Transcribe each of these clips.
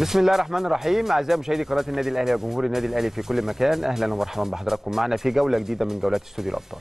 بسم الله الرحمن الرحيم. أعزائي مشاهدي قناة النادي الأهلي وجمهور النادي الأهلي في كل مكان أهلا ومرحبا بحضراتكم معنا في جولة جديدة من جولات استوديو الأبطال.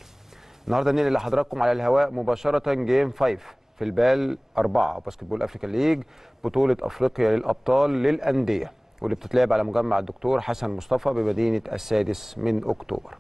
النهارده ننقل لحضراتكم على الهواء مباشرة game 5 في ال BAL أربعة Basketball Africa League بطولة أفريقيا للأبطال للأندية واللي بتتلعب على مجمع الدكتور حسن مصطفى بمدينة السادس من أكتوبر.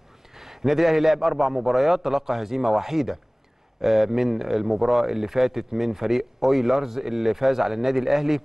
النادي الأهلي لعب أربع مباريات تلقى هزيمة وحيدة من المباراة اللي فاتت من فريق أويلرز اللي فاز على النادي الأهلي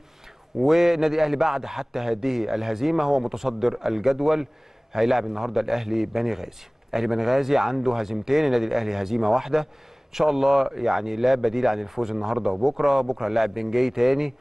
والنادي الاهلي بعد حتى هذه الهزيمة هو متصدر الجدول. هيلاعب النهارده الأهلي بني غازي. الأهلي بني غازي عنده هزيمتين النادي الأهلي هزيمة واحدة. إن شاء الله يعني لا بديل عن الفوز النهارده وبكرة. بكرة هنلاعب بنجاي تاني.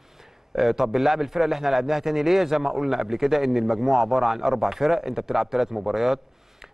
آه طب بنلعب الفرق اللي إحنا لعبناها تاني ليه؟ زي ما قلنا قبل كده إن المجموعة عبارة عن أربع فرق. أنت بتلعب ثلاث مباريات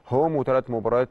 هوم وثلاث مباريات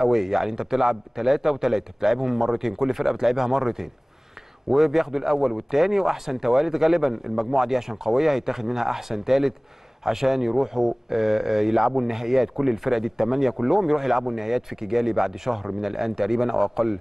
أوي. يعني أنت بتلعب ثلاثة وثلاثه بتلعبهم مرتين. كل فرقة بتلعبها مرتين. وبياخدوا الأول والثاني وأحسن توالد غالبا المجموعة دي عشان قوية هيتاخد منها أحسن ثالث عشان يروحوا يلعبوا النهائيات. كل الفرق دي الثمانيه كلهم يروحوا يلعبوا النهائيات في كيجالي بعد شهر من الآن تقريبا أو أقل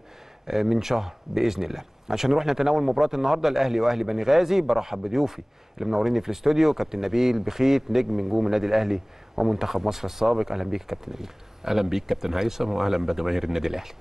من شهر بإذن الله. عشان نروح نتناول مباراة النهارده الأهلي وأهلي بني غازي. برحب بضيوفي اللي منوريني في الاستوديو كابتن نبيل بخيت نجم نجوم النادي الأهلي ومنتخب مصر السابق. أهلا بيك كابتن نبيل. أهلا بيك كابتن هيثم واهلا بجماهير النادي الأهلي.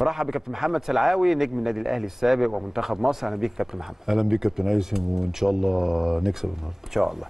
برحب بكابتن محمد سلعاوي نجم النادي الأهلي السابق ومنتخب مصر. أهلا بيك كابتن محمد. أهلا بيك كابتن هيثم وإن شاء الله نكسب النهارده. إن شاء الله.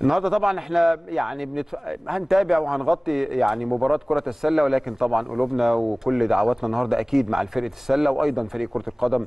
النهارده طبعا إحنا يعني بنتف... هنتابع وهنغطي يعني مباراة كرة السلة ولكن طبعا قلوبنا وكل دعواتنا النهارده أكيد مع فرقه السلة وأيضا فريق كرة القدم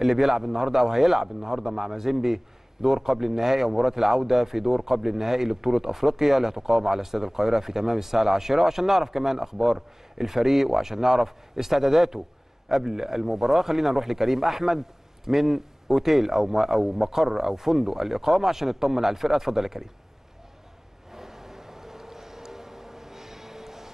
اللي بيلعب النهارده أو هيلعب النهارده مع مازيمبي دور قبل النهائي أو مباراة العودة في دور قبل النهائي لبطولة أفريقيا اللي هتقام على استاد القاهرة في تمام الساعة العاشرة. وعشان نعرف كمان أخبار الفريق وعشان نعرف استعداداته قبل المباراة. خلينا نروح لكريم أحمد من أوتيل أو أو مقر أو فندق الإقامة عشان نطمن على الفرقة. اتفضل يا كريم.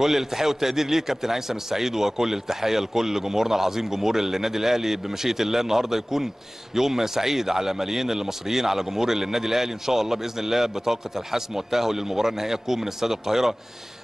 كل التحيه والتقدير ليك كابتن هيثم السعيد وكل التحية لكل جمهورنا العظيم جمهور النادي الأهلي بمشيئة الله. النهارده يكون يوم سعيد على ملايين المصريين على جمهور النادي الأهلي. إن شاء الله بإذن الله بطاقة الحسم والتأهل للمباراة النهائية تكون من استاد القاهرة.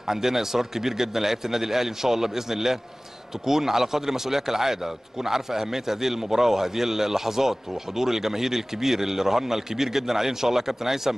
عندنا إصرار كبير جدا لعيبة النادي الأهلي. إن شاء الله بإذن الله تكون على قدر المسؤوليه كالعادة تكون عارفة أهمية هذه المباراة وهذه اللحظات وحضور الجماهير الكبير اللي رهنا الكبير جدا عليه. إن شاء الله كابتن هيثم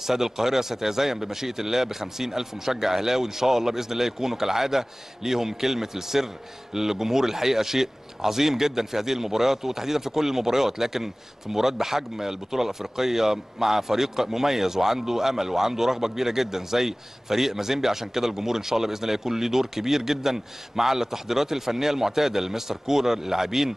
استاد القاهرة سيتزين بمشيئة الله ب ألف مشجع أهلاوي. إن شاء الله بإذن الله يكونوا كالعادة ليهم كلمة السر. الجمهور الحقيقة شيء عظيم جدا في هذه المباريات وتحديدا في كل المباريات لكن في مباراه بحجم البطولة الأفريقية مع فريق مميز وعنده أمل وعنده رغبة كبيرة جدا زي فريق مازيمبي. عشان كده الجمهور إن شاء الله بإذن الله يكون له دور كبير جدا مع التحضيرات الفنية المعتادة لمستر كولر اللاعبين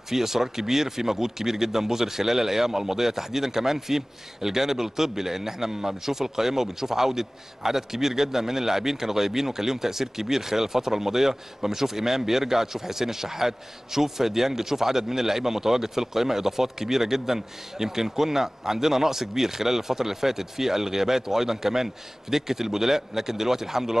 في إصرار كبير في مجهود كبير جدا بذل خلال الأيام الماضية تحديدا كمان في الجانب الطبي لأن إحنا لما بنشوف القائمة وبنشوف عودة عدد كبير جدا من اللاعبين كانوا غايبين وكان لهم تأثير كبير خلال الفترة الماضية لما بنشوف إمام بيرجع تشوف حسين الشحات تشوف ديانج تشوف عدد من اللعيبة متواجد في القائمة إضافات كبيرة جدا. يمكن كنا عندنا نقص كبير خلال الفترة اللي فاتت في الغيابات وأيضا كمان في دكة البدلاء. لكن دلوقتي الحمد لله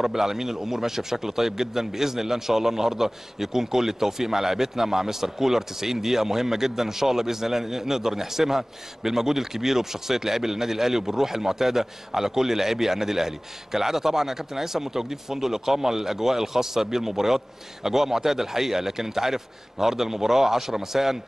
رب العالمين الأمور ماشية بشكل طيب جدا. بإذن الله إن شاء الله النهارده يكون كل التوفيق مع لعيبتنا مع مستر كولر. 90 دقيقة مهمة جدا. إن شاء الله بإذن الله نقدر نحسمها بالمجهود الكبير وبشخصية لاعبي النادي الأهلي وبالروح المعتادة على كل لاعبي النادي الأهلي. كالعادة طبعا يا كابتن هيثم متواجدين في فندق الإقامة الأجواء الخاصة بالمباريات أجواء معتادة الحقيقة. لكن أنت عارف النهارده المباراه 10 مساء.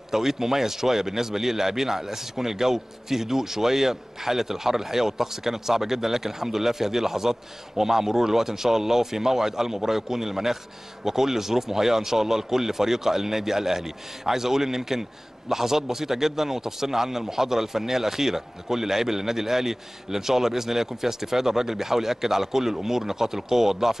توقيت مميز شوية بالنسبة للاعبين على أساس يكون الجو فيه هدوء شوية. حالة الحر الحقيقة والطقس كانت صعبة جدا لكن الحمد لله في هذه اللحظات ومع مرور الوقت إن شاء الله وفي موعد المباراة يكون المناخ وكل الظروف مهيئة إن شاء الله لكل فريق النادي الأهلي. عايز أقول إن يمكن لحظات بسيطة جدا وتفصلنا عن المحاضرة الفنية الأخيرة لكل لاعبي النادي الأهلي اللي إن شاء الله بإذن الله يكون فيها استفادة. الراجل بيحاول يأكد على كل الأمور نقاط القوة والضعف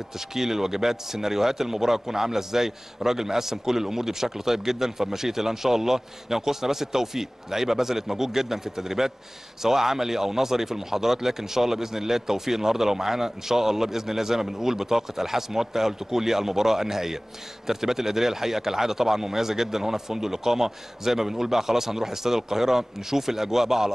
التشكيل الواجبات سيناريوهات المباراة تكون عاملة إزاي؟ الراجل مقسم كل الأمور دي بشكل طيب جدا. فبمشيئة الله إن شاء الله ينقصنا بس التوفيق. لعيبة بذلت مجهود جدا في التدريبات سواء عملي أو نظري في المحاضرات. لكن إن شاء الله بإذن الله التوفيق النهارده لو معانا. إن شاء الله بإذن الله زي ما بنقول بطاقة الحسم والتأهل تكون للمباراة النهائية. الترتيبات الإدارية الحقيقة كالعادة طبعا مميزة جدا هنا في فندق الإقامة. زي ما بنقول بقى خلاص هنروح استاد القاهرة نشوف الأجواء بقى على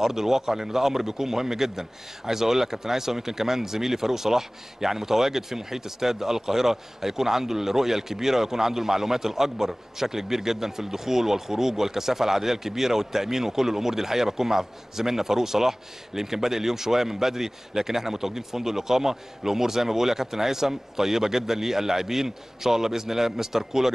أرض الواقع لأن ده أمر بيكون مهم جدا. عايز أقول لك كابتن هيثم يمكن كمان زميلي فاروق صلاح يعني متواجد في محيط استاد القاهرة هيكون عنده الرؤية الكبيرة ويكون عنده المعلومات الأكبر بشكل كبير جدا في الدخول والخروج والكثافة العدديه الكبيرة والتأمين وكل الأمور دي. الحقيقة بكون مع زميلنا فاروق صلاح اللي يمكن بادئ اليوم شوية من بدري لكن إحنا متواجدين في فندق الإقامة. الأمور زي ما بقول يا كابتن هيثم طيبة جدا للاعبين إن شاء الله بإذن الله مستر كولر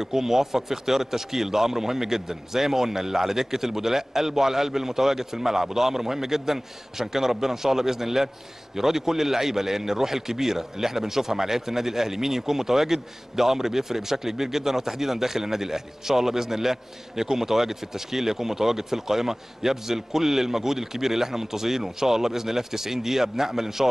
يكون موفق في اختيار التشكيل. ده أمر مهم جدا. زي ما قلنا على دكة البدلاء قلبه على قلب المتواجد في الملعب وده أمر مهم جدا عشان كده ربنا إن شاء الله بإذن الله يراضي كل اللعيبة لأن الروح الكبيرة اللي إحنا بنشوفها مع لعيبة النادي الأهلي مين يكون متواجد؟ ده أمر بيفرق بشكل كبير جدا وتحديدا داخل النادي الأهلي. إن شاء الله بإذن الله يكون متواجد في التشكيل يكون متواجد في القائمة يبذل كل المجهود الكبير اللي إحنا منتظرينه. إن شاء الله بإذن الله في 90 دقيقة بنأمل إن شاء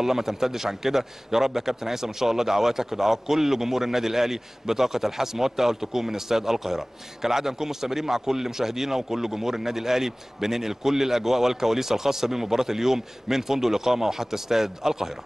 الله ما تمتدش عن كده. يا رب يا كابتن هيثم إن شاء الله دعواتك ودعوات كل جمهور النادي الأهلي بطاقة الحسم والتأهل تكون من استاد القاهرة. كالعادة نكون مستمرين مع كل مشاهدينا وكل جمهور النادي الأهلي بننقل كل الأجواء والكواليس الخاصة بمباراة اليوم من فندق الإقامة وحتى استاد القاهرة.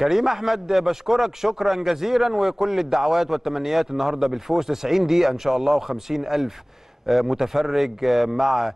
كريم أحمد بشكرك شكرا جزيلا وكل الدعوات والتمنيات النهارده بالفوز. 90 دقيقة إن شاء الله و50 ألف متفرج مع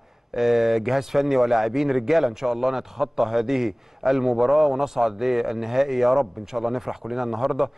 جهاز فني ولاعبين رجالة. إن شاء الله نتخطى هذه المباراة ونصعد للنهائي. يا رب إن شاء الله نفرح كلنا النهارده.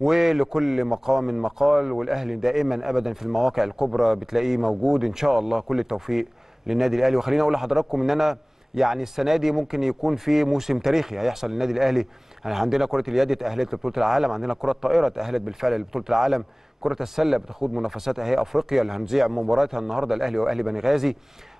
ولكل مقام مقال والاهلي دائما ابدا في المواقع الكبرى بتلاقيه موجود. إن شاء الله كل التوفيق للنادي الأهلي. وخليني أقول لحضراتكم إن أنا يعني السنة دي ممكن يكون في موسم تاريخي هيحصل للنادي الأهلي يعني عندنا كرة اليد تأهلت لبطولة العالم عندنا كرة الطائرة تأهلت بالفعل لبطولة العالم. كرة السلة بتخوض منافسات أهي أفريقيا اللي هنذيع مباراتها النهارده الأهلي وأهلي بني غازي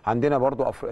عندنا برضو أف...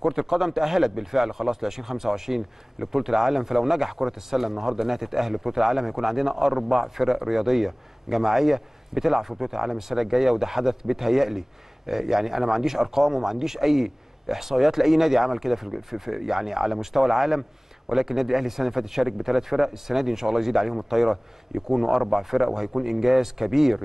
كرة القدم تأهلت بالفعل خلاص ل 2025 لبطولة العالم. فلو نجح كرة السلة النهارده إنها تتأهل لبطولة العالم هيكون عندنا أربع فرق رياضية جماعية بتلعب في بطولة العالم السنة الجاية وده حدث بيتهيألي. يعني أنا ما عنديش أرقام وما عنديش أي إحصائيات لأي نادي عمل كده. في... في يعني على مستوى العالم. ولكن النادي الأهلي السنة اللي فاتت شارك بثلاث فرق السنة دي إن شاء الله يزيد عليهم الطايرة يكونوا أربع فرق وهيكون إنجاز كبير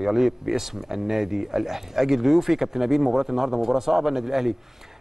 يليق باسم النادي الأهلي. أجي ضيوفي كابتن نبيل مباراة النهارده مباراة صعبة النادي الأهلي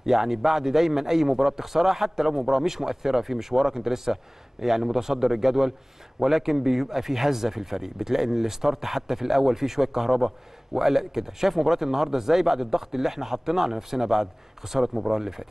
يعني بعد دايما أي مباراة بتخسرها حتى لو مباراة مش مؤثرة في مشوارك أنت لسه يعني متصدر الجدول ولكن بيبقى في هزة في الفريق. بتلاقي إن الستارت حتى في الأول فيه شوية كهرباء وقلق كده. شايف مباراة النهارده إزاي بعد الضغط اللي إحنا حطيناه على نفسنا بعد خسارة المباراه اللي فاتت؟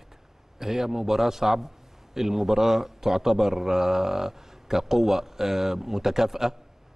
هي مباراة صعبة المباراة تعتبر كقوة متكافئة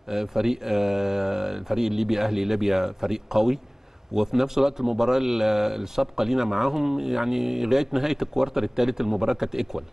فريق الفريق الليبي أهلي ليبيا فريق قوي. وفي نفس الوقت المباراة السابقة لينا معاهم يعني لغاية نهاية ال quarter الثالث المباراة كانت equal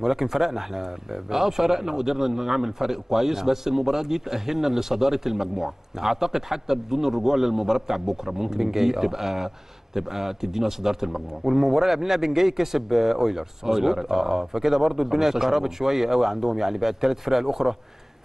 ولكن فرقنا إحنا. آه فرقنا وقدرنا نعمل فرق كويس نعم. بس المباراة دي تأهلنا لصدارة المجموعة. نعم. أعتقد حتى بدون الرجوع للمباراة بتاعت بكرة ممكن دي آه. تبقى تبقى تدينا صدارة المجموعة. والمباراة اللي قبلنا بن جاي كسب أويلرز مظبوط؟ آه. آه فكده برضو الدنيا اتكهربت شوية قوي عندهم يعني بقى الثلاث فرق الأخرى.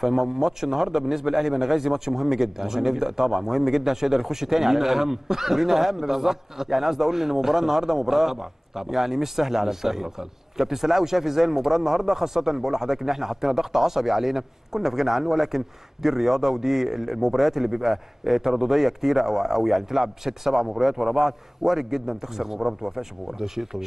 فالماتش النهارده بالنسبة للأهلي بنغازي ماتش مهم جدا عشان جداً. طبعا مهم جدا عشان يقدر يخش تاني على أهم. ولينا أهم بالظبط. يعني قصدي أقول إن المباراه النهارده مباراة طبعا طبعا. يعني مش سهلة على الفريق. كابتن سلاوي شايف إزاي المباراه النهارده خاصة بقول لحضرتك إن إحنا حطينا ضغط عصبي علينا كنا في غنى عنه ولكن دي الرياضة ودي المباريات اللي بيبقى ترددية كتيرة أو أو يعني تلعب ست سبع مباريات ورا بعض وارد جدا تخسر مباراة ما توافقش بمباراه ده شيء طبيعي.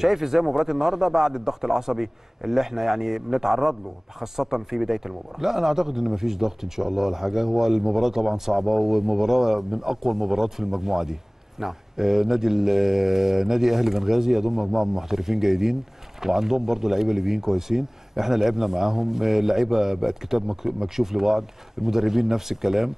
شايف إزاي مباراة النهارده بعد الضغط العصبي اللي إحنا يعني بنتعرض له خاصة في بداية المباراة؟ لا أنا أعتقد إن مفيش ضغط إن شاء الله ولا حاجة. هو المباراة طبعا صعبة ومباراة من أقوى المباريات في المجموعة دي. نعم. آه نادي آه نادي أهلي بنغازي يضم مجموعة من محترفين جيدين. وعندهم برضو لعيبة ليبيين كويسين. إحنا لعبنا معاهم آه اللعيبة بقت كتاب مكشوف لبعض المدربين نفس الكلام.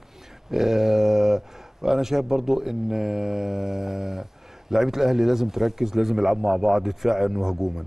آه وأنا شايف برضو إن آه لعيبة الأهلي لازم تركز لازم يلعبوا مع بعض دفاعا وهجوما.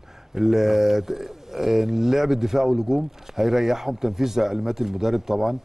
اللعب الدفاع والهجوم هيريحهم تنفيذ تعليمات المدرب طبعا.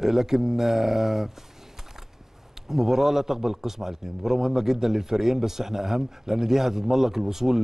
لكن مباراة لا تقبل القسم على الاثنين. مباراة مهمة جدا للفريقين بس إحنا أهم لأن دي هتضمن لك الوصول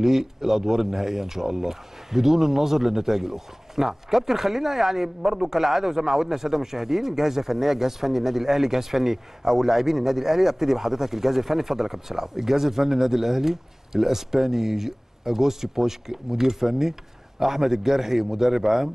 للأدوار النهائية إن شاء الله بدون النظر للنتائج الأخرى. نعم. كابتن خلينا يعني برضو كالعادة وزي ما عودنا الساده المشاهدين الجهاز الفنيه جهاز فني النادي الأهلي جهاز فني أو لاعبين النادي الأهلي. أبتدي بحضرتك الجهاز الفني اتفضل يا كابتن سلاوي الجهاز الفني النادي الأهلي الأسباني اجوستي بوشك مدير فني أحمد الجرحي مدرب عام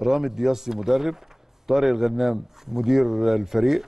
رامي الدياسي مدرب طارق الغنام مدير الفريق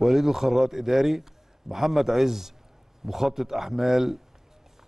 وليد الخراط إداري محمد عز مخطط أحمال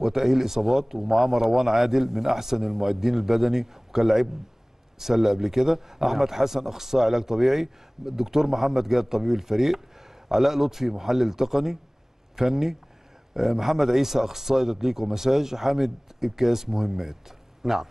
وتأهيل إصابات ومعاه مروان عادل من أحسن المعدين البدني وكان لعيب سلة قبل كده. أحمد حسن أخصائي علاج طبيعي. الدكتور محمد جاد طبيب الفريق. علاء لطفي محلل تقني فني. محمد عيسى أخصائي تدليك ومساج. حامد إبكاس مهمات. نعم.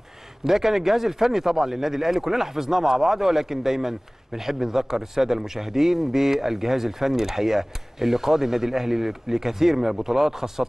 ده كان الجهاز الفني طبعا للنادي الأهلي. كلنا حفظناه مع بعض ولكن دايما بنحب نذكر السادة المشاهدين بالجهاز الفني الحقيقة اللي قاد النادي الأهلي لكثير من البطولات خاصة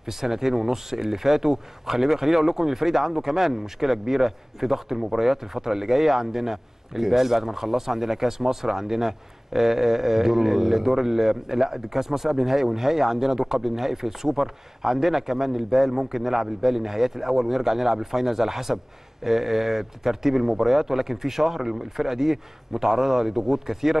في السنتين ونص اللي فاتوا. خليني أقول لكم إن الفريق ده عنده كمان مشكلة كبيرة في ضغط المباريات الفترة اللي جاية. عندنا ال BAL بعد ما نخلصها عندنا كاس مصر عندنا آه، آه، دور- ال- الدور ال- لا كاس مصر قبل نهائي ونهائي عندنا دور قبل النهائي في السوبر عندنا كمان ال BAL ممكن نلعب ال BAL النهائيات الأول ونرجع نلعب ال finals على حسب آه، آه، ترتيب المباريات ولكن في شهر الفرقة دي متعرضة لضغوط كثيرة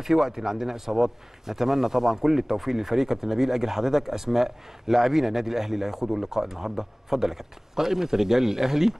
في وقت إن عندنا إصابات. نتمنى طبعا كل التوفيق للفريق كابتن نبيل أجل حضرتك أسماء لاعبين النادي الأهلي اللي هيخوضوا اللقاء النهارده. اتفضل يا كابتن. قائمة رجال الأهلي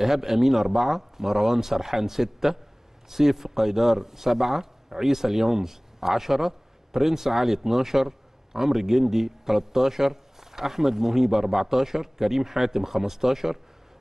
إيهاب أمين أربعة مروان سرحان ستة سيف قيدار سبعة عيسى اليومز عشرة برنس علي 12 عمرو الجندي 13 أحمد مهيب 14 كريم حاتم 15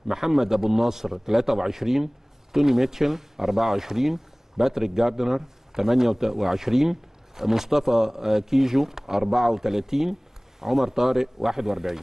محمد أبو الناصر 23 توني ميتشل 24 باتريك جاردنر 28 مصطفى آه، كيجو 34 عمر طارق 41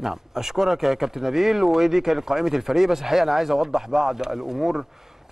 نعم أشكرك يا كابتن نبيل ودي كانت قائمة الفريق بس الحقيقة أنا عايز أوضح بعض الأمور.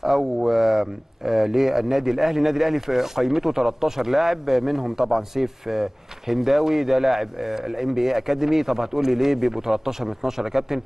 أو آه، آه، للنادي الأهلي. النادي الأهلي في قائمته 13 لاعب منهم طبعا سيف آه، هنداوي ده لاعب ال NBA Academy طب هتقول لي ليه بيبقوا 13 من 12 يا كابتن؟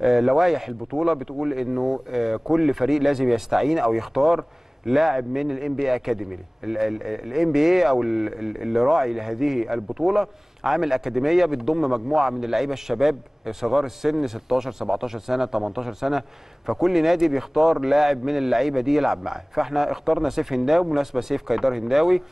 لوائح البطولة بتقول إنه كل فريق لازم يستعين أو يختار لاعب من ال NBA Academy الام بي أو ال- ال- اللي راعي لهذه البطولة عامل أكاديمية بتضم مجموعة من اللعيبة الشباب صغار السن 16 17 سنة 18 سنة. فكل نادي بيختار لاعب من اللعيبة دي يلعب معاه. فإحنا اخترنا سيف هنداوي بالمناسبه سيف قيدار هنداوي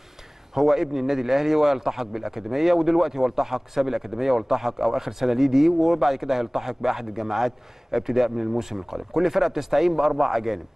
هو ابن النادي الأهلي والتحق بالأكاديمية ودلوقتي هو التحق ساب الأكاديمية والتحق أو آخر سنة ليه دي وبعد كده هيلتحق بأحد الجامعات ابتداء من الموسم القادم. كل فرقة بتستعين بأربع أجانب.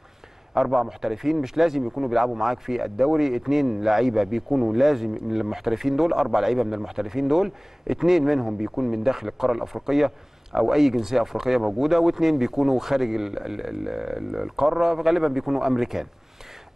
أربع محترفين مش لازم يكونوا بيلعبوا معاك في الدوري اتنين لعيبة بيكونوا لازم من المحترفين دول أربع لعيبة من المحترفين دول اتنين منهم بيكون من داخل القارة الأفريقية أو أي جنسية أفريقية موجودة واتنين بيكونوا خارج ال ال ال القارة غالبا بيكونوا أمريكان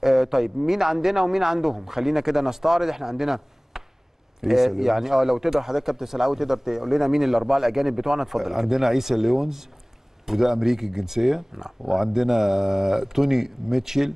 آه طيب مين عندنا ومين عندهم خلينا كده نستعرض إحنا عندنا آه. يعني آه لو تقدر حضرتك كابتن سلعاوي تقدر تقول لنا مين الأربعة الأجانب بتوعنا اتفضل. عندنا عيسى ليونز وده أمريكي الجنسية. نعم. وعندنا توني ميتشل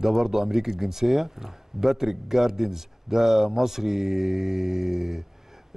ده برضه أمريكي الجنسية. باتريك جاردنز ده مصري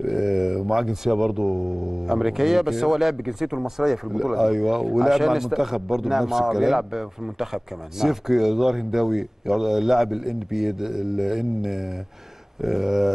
آه، ومعاه جنسية برضه أمريكية بس هو لعب بجنسيته المصرية في البطولة دي. أيوه ولعب مع المنتخب برضه نعم بنفس آه، الكلام. بيلعب في المنتخب كمان. نعم. سيف قيدار هنداوي لاعب ال NBA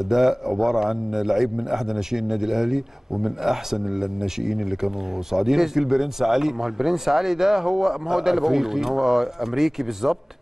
ده عبارة عن لعيب من احدى ناشئين النادي الأهلي ومن أحسن الناشئين اللي كانوا صاعدين. في البرنس علي. ما هو البرنس علي ده هو ما هو ده اللي بقوله. إن هو أمريكي بالظبط.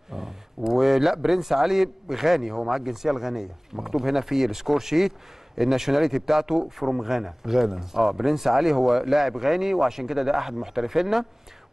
ولا برنس علي غاني هو معاه الجنسية الغانيه مكتوب هنا في ال score sheet ال nationality بتاعته from غانا غانا آه برنس علي هو لاعب غاني وعشان كده ده أحد محترفينا.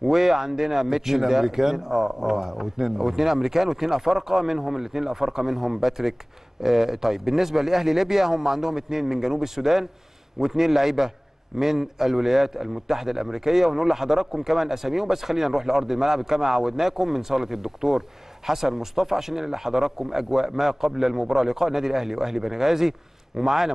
وعندنا ميتشل ده أمريكان. آه آه. واثنين واثنين أمريكان واثنين أفارقة منهم الاثنين الأفارقة منهم باتريك آه طيب بالنسبة لأهلي ليبيا هم عندهم اثنين من جنوب السودان واثنين لعيبة من الولايات المتحدة الأمريكية. ونقول لحضراتكم كمان أساميهم بس خلينا نروح لأرض الملعب كما عودناكم من صالة الدكتور حسن مصطفى عشان ننقل لحضراتكم أجواء ما قبل المباراة. لقاء النادي الأهلي وأهلي بني غازي ومعانا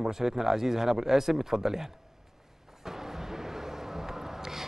مراسلتنا العزيزة هنا ابو القاسم. اتفضلي يا هنا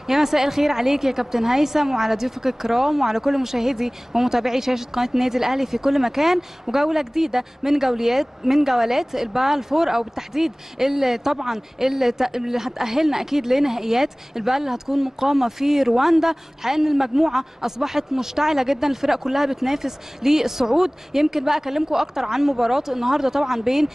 يا مساء الخير عليك يا كابتن هيثم وعلى ضيوفك الكرام وعلى كل مشاهدي ومتابعي شاشة قناة النادي الأهلي في كل مكان. وجولة جديدة من جوليات من جولات البال فور أو بالتحديد اللي طبعا اللي هتأهلنا أكيد لنهائيات. البال اللي هتكون مقامة في رواندا الحقيقة ان المجموعة أصبحت مشتعلة جدا. الفرق كلها بتنافس للصعود. يمكن بقى أكلمكم أكتر عن مباراة النهارده طبعا بين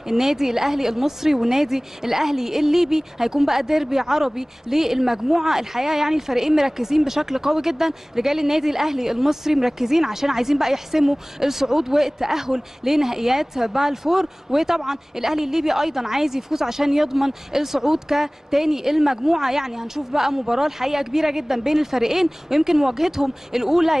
النادي الأهلي المصري والنادي الأهلي الليبي. هيكون بقى ديربي عربي للمجموعة. الحقيقة يعني الفريقين مركزين بشكل قوي جدا. رجال النادي الأهلي المصري مركزين عشان عايزين بقى يحسموا الصعود والتاهل لنهائيات بالفور. وطبعا الأهلي الليبي أيضا عايز يفوز عشان يضمن الصعود كتاني المجموعة. يعني هنشوف بقى مباراة الحقيقة كبيرة جدا بين الفريقين ويمكن مواجهتهم الأولى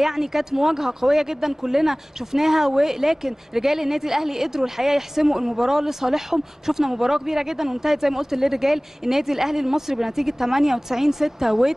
يعني كانت مواجهة قوية جدا كلنا شفناها. ولكن رجال النادي الأهلي قدروا الحقيقة يحسموا المباراة لصالحهم. شفنا مباراة كبيرة جدا وانتهت زي ما قلت لرجال النادي الأهلي المصري بنتيجة 98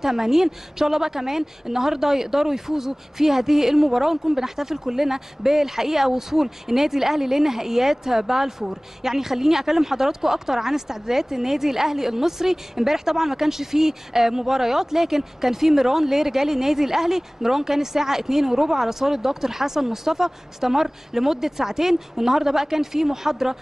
86 إن شاء الله بقى كمان النهارده يقدروا يفوزوا في هذه المباراة ونكون بنحتفل كلنا بالحقيقة وصول النادي الأهلي لنهائيات BAL four. يعني خليني أكلم حضراتكم أكتر عن استعدادات النادي الأهلي المصري. إمبارح طبعا ما كانش فيه آه، مباريات لكن كان في مران لرجال النادي الأهلي. مران كان الساعة 2 وربع على صالة دكتور حسن مصطفى استمر لمدة ساعتين. والنهاردة بقى كان في محاضرة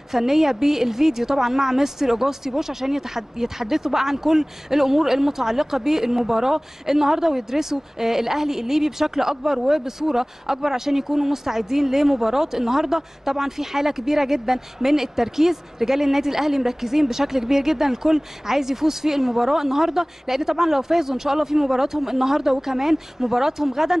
فنية بالفيديو طبعا مع مستر اوجوستي بوش عشان يتحد- يتحدثوا بقى عن كل الأمور المتعلقة بالمباراة. المباراة النهارده ويدرسوا آه، الأهلي الليبي بشكل أكبر وبصورة أكبر عشان يكونوا مستعدين لمباراة النهارده. طبعا في حالة كبيرة جدا من التركيز. رجال النادي الأهلي مركزين بشكل كبير جدا. الكل عايز يفوز في المباراة النهارده لأن طبعا لو فازوا إن شاء الله في مباراتهم النهارده وكمان مباراتهم غدا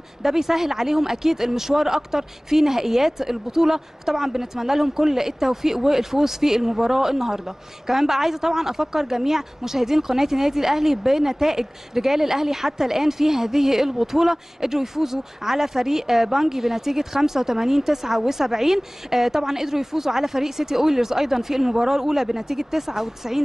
ده بيسهل عليهم أكيد المشوار أكتر في نهائيات البطولة. طبعا بنتمنى لهم كل التوفيق والفوز في المباراة النهارده. كمان بقى عايزة طبعا أفكر جميع مشاهدين قناة النادي الأهلي بنتائج رجال الأهلي. حتى الآن في هذه البطولة. قدروا يفوزوا على فريق آه، بانجي بنتيجة 85 79 آه، طبعا قدروا يفوزوا على فريق سيتي أويلرز أيضا في المباراة الأولى بنتيجة 99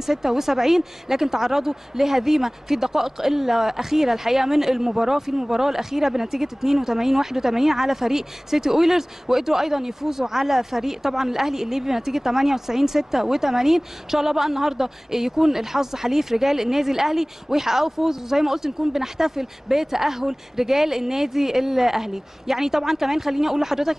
76 لكن تعرضوا لهزيمة في الدقائق الأخيرة الحقيقة من المباراة في المباراة الأخيرة بنتيجة 82 81 على فريق سيتي أويلرز. وقدروا أيضا يفوزوا على فريق طبعا الأهلي الليبي بنتيجة 98 86 إن شاء الله بقى النهارده يكون الحظ حليف رجال النادي الأهلي ويحققوا فوز وزي ما قلت نكون بنحتفل بتأهل رجال النادي الأهلي. يعني طبعا كمان خليني أقول لحضرتك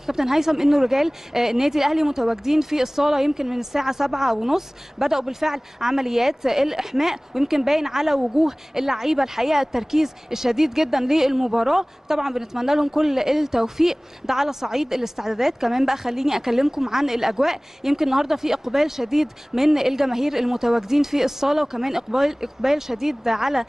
يا كابتن هيثم إنه رجال آه، النادي الأهلي متواجدين في الصالة يمكن من الساعة 7 ونص. بدأوا بالفعل عمليات الإحماء ويمكن باين على وجوه اللعيبة الحقيقة التركيز الشديد جدا للمباراة. طبعا بنتمنى لهم كل التوفيق. ده على صعيد الاستعدادات. كمان بقى خليني أكلمكم عن الأجواء. يمكن النهارده في إقبال شديد من الجماهير المتواجدين في الصالة وكمان اقبال إقبال شديد على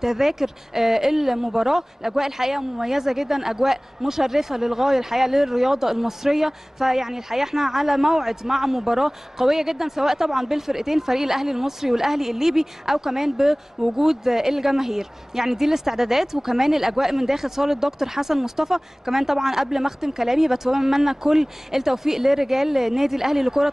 تذاكر المباراة. الأجواء الحقيقة مميزة جدا أجواء مشرفة للغاية الحقيقة للرياضة المصرية. فيعني الحقيقة إحنا على موعد مع مباراة قوية جدا سواء طبعا بالفرقتين فريق الأهلي المصري والأهلي الليبي أو كمان بوجود آه، الجماهير. يعني دي الاستعدادات وكمان الأجواء من داخل صالة دكتور حسن مصطفى. كمان طبعا قبل ما أختم كلامي بتمنى كل التوفيق لرجال النادي الأهلي لكرة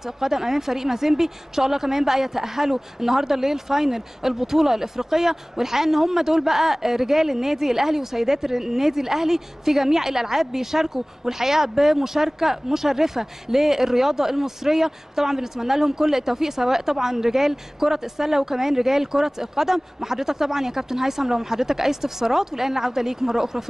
القدم أمام فريق مازيمبي. إن شاء الله كمان بقى يتأهلوا النهارده للفاينل البطولة الإفريقية. والحقيقة إن هم دول بقى رجال النادي الأهلي وسيدات النادي الأهلي في جميع الألعاب بيشاركوا والحقيقة بمشاركة مشرفة للرياضة المصرية. طبعا بنتمنى لهم كل التوفيق سواء طبعا رجال كرة السلة وكمان رجال كرة القدم. مع حضرتك طبعا يا كابتن هيثم لو حضرتك أي استفسارات والآن العودة ليك مرة أخرى في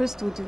الاستوديو.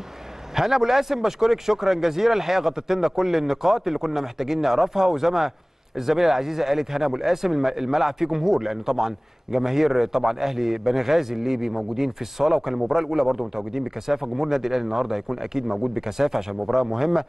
هنا أبو القاسم بشكرك شكرا جزيلا. الحقيقة غطيت لنا كل النقاط اللي كنا محتاجين نعرفها وزي ما الزميلة العزيزة قالت هنا ابو القاسم الم- الملعب فيه جمهور لأن طبعا جماهير طبعا أهلي بني غازي الليبي موجودين في الصالة. وكان المباراة الأولى برضو متواجدين بكثافة. جمهور النادي الأهلي النهارده هيكون أكيد موجود بكثافة عشان المباراه مهمة.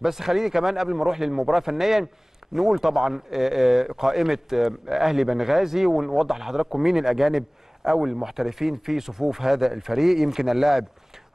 بس خليني كمان قبل ما أروح للمباراة فنيا نقول طبعا آه، آه، قائمة آه، أهلي بنغازي ونوضح لحضراتكم مين الأجانب أو المحترفين في صفوف هذا الفريق. يمكن اللاعب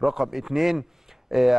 رقم اثنين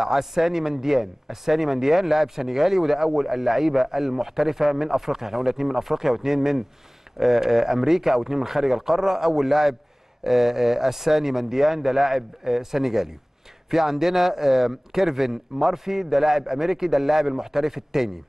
عساني منديان الساني منديان لاعب سنغالي وده أول اللعيبة المحترفة من أفريقيا. إحنا قلنا اثنين من أفريقيا واثنين من آه، آه، أمريكا أو اثنين من خارج القارة. أول لاعب آه، آه، الساني منديان ده لاعب آه، سنغالي. في عندنا آه، كيرفن مارفي ده لاعب أمريكي ده اللاعب المحترف الثاني.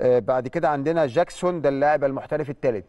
آه، بعد كده عندنا جاكسون ده اللاعب المحترف الثالث.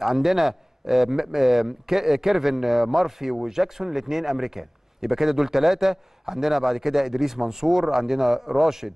عندنا آه، آه، كيرفن آه، مارفي وجاكسون الاثنين أمريكان. يبقى كده دول ثلاثة عندنا بعد كده إدريس منصور عندنا راشد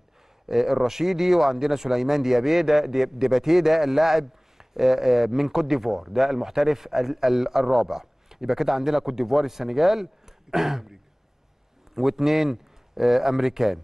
آه، الرشيدي وعندنا سليمان ديابي ده دي- ديباتي ده اللاعب آه، آه، من كوت ديفوار ده المحترف ال- ال- الرابع. يبقى كده عندنا كوت ديفوار السنغال واثنين أمريكان.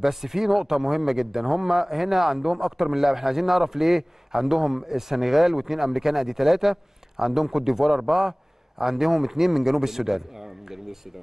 بس في نقطة مهمة جدا. هم هنا عندهم أكتر من لاعب. إحنا عايزين نعرف ليه عندهم السنغال واثنين أمريكان أدي ثلاثة عندهم كوت ديفوار أربعة. عندهم اثنين من جنوب السودان. من جنوب السودان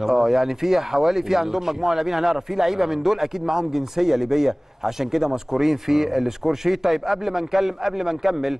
آه يعني في حوالي في عندهم. مجموعة لاعبين هنعرف. في لعيبة من دول أكيد معاهم جنسية ليبية. عشان كده مذكورين في ال score sheet. طيب قبل ما نكلم قبل ما نكمل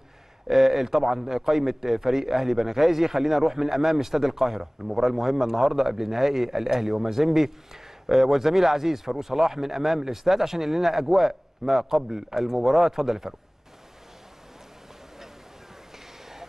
آه، طبعا قائمه آه، فريق أهلي بنغازي. خلينا نروح من أمام استاد القاهرة. المباراة المهمة النهارده قبل نهائي الأهلي ومازيمبي. آه، والزميل العزيز فاروق صلاح من أمام الاستاد عشان يقول لنا أجواء ما قبل المباراة. اتفضل يا فاروق.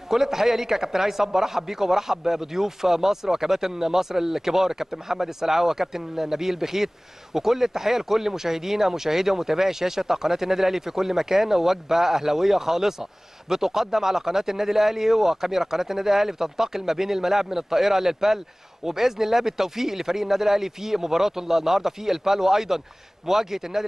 كل التحية ليك يا كابتن هيثم. برحب بيك وبرحب بضيوف مصر وكباتن مصر الكبار كابتن محمد السلعاوي وكابتن نبيل بخيت. وكل التحية لكل مشاهدينا مشاهدي ومتابعي شاشة قناة النادي الأهلي في كل مكان وجبة أهلاوية خالصة. بتقدم على قناة النادي الأهلي وكاميرا قناة النادي الأهلي بتنتقل ما بين الملاعب من الطائرة للبال وبإذن الله بالتوفيق لفريق النادي الأهلي في مباراته النهارده في البال وأيضا مواجهة النادي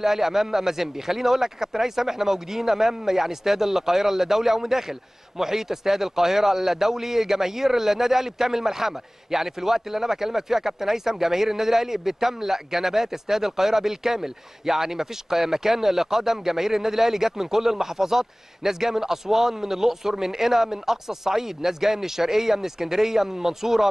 الأهلي أمام مازيمبي. خليني أقول لك يا كابتن هيثم إحنا موجودين أمام يعني استاد القاهرة الدولي أو من داخل. محيط استاد القاهرة الدولي جماهير النادي الأهلي بتعمل ملحمة. يعني في الوقت اللي أنا بكلمك فيها كابتن هيثم جماهير النادي الأهلي بتملأ جنبات استاد القاهرة بالكامل. يعني ما فيش مكان لقدم. جماهير النادي الأهلي جت من كل المحافظات ناس جاية من اسوان من الأقصر من قنا من أقصى الصعيد. ناس جاية من الشرقية من اسكندرية من المنصوره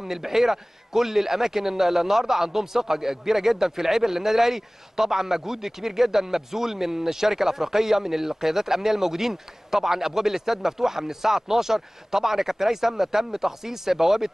من البحيرة. كل الأماكن الن- النهارده عندهم ثقة كبيرة جدا في لعيبه النادي الأهلي. طبعا مجهود كبير جدا مبذول من الشركة الأفريقية من القيادات الأمنية الموجودين. طبعا أبواب الاستاد مفتوحة من الساعة 12 طبعا يا كابتن هيثم تم تخصيص بوابة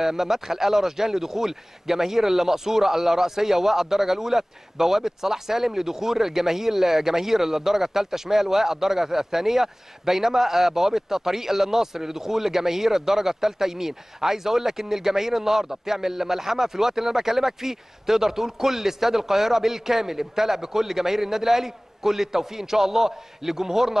مدخل الا رشدان لدخول جماهير المقصورة الرئيسيه والدرجة الأولى. بوابة صلاح سالم لدخول الجماهير جماهير الدرجة الثالثة شمال والدرجة الثانية. بينما آه، بوابه طريق النصر لدخول جماهير الدرجة الثالثة يمين. عايز أقول لك إن الجماهير النهارده بتعمل ملحمة في الوقت اللي أنا بكلمك فيه. تقدر تقول كل استاد القاهرة بالكامل امتلأ بكل جماهير النادي الأهلي؟ كل التوفيق إن شاء الله لجمهورنا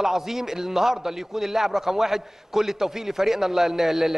العظيم النهارده اللي يكون اللاعب رقم واحد. كل التوفيق لفريقنا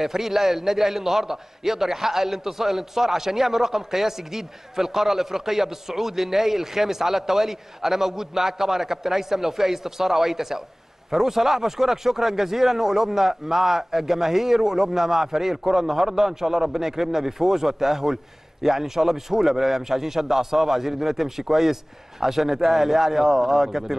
فريق النادي الأهلي النهارده. يقدر يحقق الانتصار الانتصار عشان يعمل رقم قياسي جديد في القارة الإفريقية بالصعود للنهائي الخامس على التوالي. أنا موجود معاك طبعا يا كابتن هيثم. لو في أي استفسار أو أي تساؤل. فاروق صلاح بشكرك شكرا جزيلا وقلوبنا مع الجماهير وقلوبنا مع فريق الكرة النهارده إن شاء الله ربنا يكرمنا بفوز والتأهل يعني إن شاء الله بسهولة يعني مش عايزين شد أعصاب عايزين الدنيا تمشي كويس عشان نتأهل يعني آه آه كابتن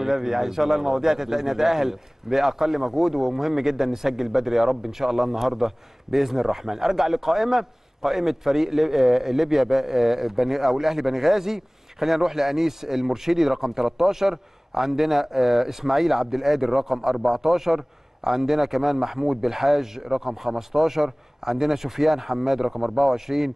ولبي يعني إن شاء الله. المواضيع نتأهل. بأقل مجهود ومهم جدا نسجل بدري يا رب إن شاء الله النهارده بإذن الرحمن أرجع لقائمة قائمة فريق آه، ليبيا آه، بني أو الأهلي بني غازي خلينا نروح لأنيس المرشدي رقم 13 عندنا آه، إسماعيل عبد القادر رقم 14 عندنا كمان محمود بالحاج رقم 15 عندنا سفيان حماد رقم 24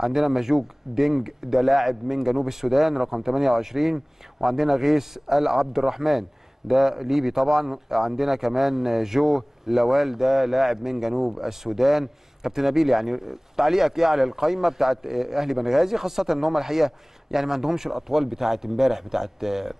عندنا مجوج دينج ده لاعب من جنوب السودان رقم 28 وعندنا غيث ال عبد الرحمن ده ليبي طبعا. عندنا كمان جو لوال ده لاعب من جنوب السودان. كابتن نبيل يعني تعليقك إيه على القائمه بتاعت أهلي بنغازي خاصة إن هم الحقيقة يعني ما عندهمش الأطوال بتاعت إمبارح بتاعت آه،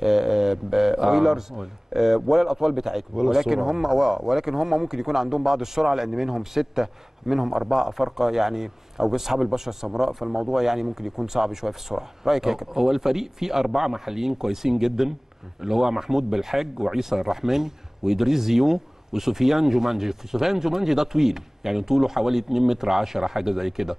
آه، آه، أويلرز. آه، ولا الأطوال بتاعتهم ولكن. هم آه ولكن هم ممكن يكون عندهم بعض السرعة لأن منهم ستة منهم أربعة افارقه يعني أو أصحاب البشرة السمراء فالموضوع يعني ممكن يكون صعب شوية في السرعة رأيك إيه يا كابتن هو الفريق فيه أربعة محليين كويسين جدا اللي هو محمود بالحاج وعيسى الرحماني وإدريس زيو وسفيان جومانجي. سفيان جومانجي ده طويل يعني طوله حوالي 2 متر 10 حاجة زي كده.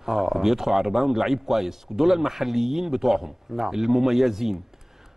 آه، آه. بيدخل على ال rebound لعيب كويس. دول المحليين بتوعهم نعم. المميزين.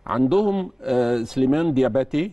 عندهم آه، سليمان دياباتي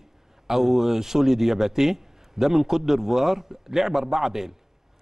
أو سولي دياباتي. ده من كوت ديفوار لعب أربعة BAL.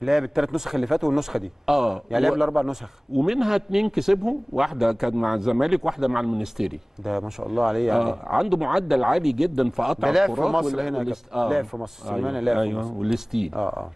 لعب الثلاث نسخ اللي فاتوا والنسخة دي. آه يعني لعب و- الاربع نسخ. ومنها اتنين كسبهم واحدة كانت مع الزمالك واحدة مع المنستيري. ده ما شاء الله عليه يعني. آه عنده معدل عالي جدا في قطع ده لعب في الكرات مصر وال- هنا كابتن. لعب في مصر. سليمان أيوه, لعب في أيوة مصر. وال steal آه آه.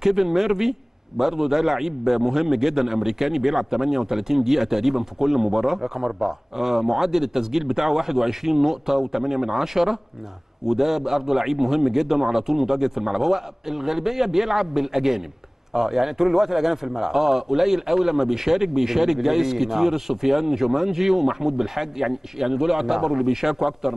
كيفن ميرفي برضه ده لعيب مهم جدا أمريكاني بيلعب 38 دقيقة تقريبا في كل مباراة. رقم أربعة. آه معدل التسجيل بتاعه 21 نقطة و8 من عشرة. نعم. وده برضه لعيب مهم جدا وعلى طول متواجد في الملعب. هو الغالبية بيلعب بالأجانب. آه يعني طول الوقت الأجانب في الملعب. آه قليل قوي لما بيشارك بيشارك جايز كتير نعم. سفيان جومانجي ومحمود بالحاج. يعني يعني دول يعتبروا نعم. اللي بيشاركوا أكتر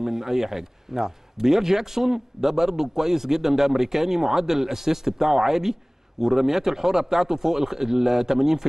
من أي حاجة. نعم. بيير جاكسون ده برضو كويس جدا ده أمريكاني معدل ال assist بتاعه عالي والرميات الحره بتاعته فوق ال 80%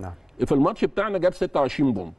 نعم. في الماتش بتاعنا جاب 26 point.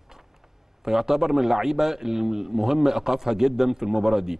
فيعتبر من اللعيبة المهم إيقافها جدا في المباراة دي.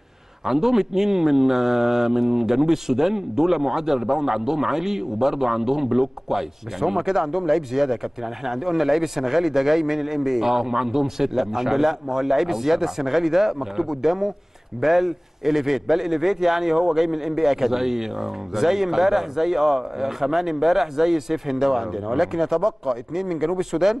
عندهم اتنين من آه، من جنوب السودان. دول معدل ال rebound عندهم عالي وبرضو عندهم block كويس. بس هم كده عندهم لعيب زيادة يا كابتن. يعني إحنا عندنا قلنا اللعيب السنغالي ده جاي من ال NBA آه هم عندهم ستة لا مش. لا ما هو اللعيب الزيادة. السنغالي ده مكتوب آه. قدامه BAL Elevate BAL Elevate يعني هو جاي من ال NBA Academy زي آه زي امبارح. زي آه خمان امبارح زي سيف هنداوي آه، عندنا. ولكن يتبقى اثنين من جنوب السودان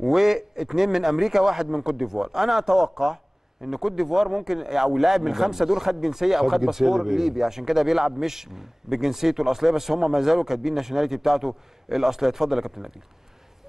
واثنين من أمريكا واحد من كوت ديفوار أنا أتوقع إن كوت ديفوار ممكن أو لاعب من الخمسه دول خد جنسية أو خد باسبور. ليبي عشان كده بيلعب مش بجنسيته الأصلية بس هم ما زالوا كاتبين ال nationality بتاعته الأصلية. اتفضل يا كابتن نبيل.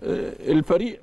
آه، الفريق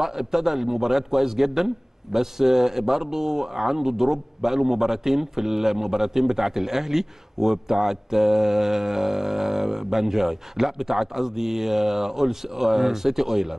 ابتدى المباريات كويس جدا. بس برضو عنده دروب بقى له مباراتين في المباراتين بتاعت الأهلي وبتاعت آه، بنجاي. لا بتاعت قصدي آه، أولس- آه، سيتي أويلر.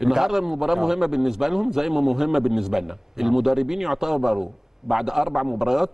النهارده المباراة آه. مهمة بالنسبة لهم زي ما مهمة بالنسبة لنا. المدربين يعتبروا بعد أربع مباريات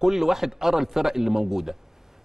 كل واحد قرا الفرق اللي موجودة.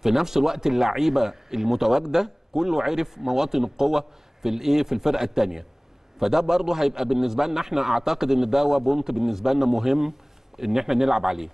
في نفس الوقت اللعيبة المتواجدة كله عرف مواطن القوة في الإيه في الفرقة الثانية فده برضه هيبقى بالنسبة لنا إحنا أعتقد إن ده point بالنسبة لنا مهم إن إحنا نلعب عليه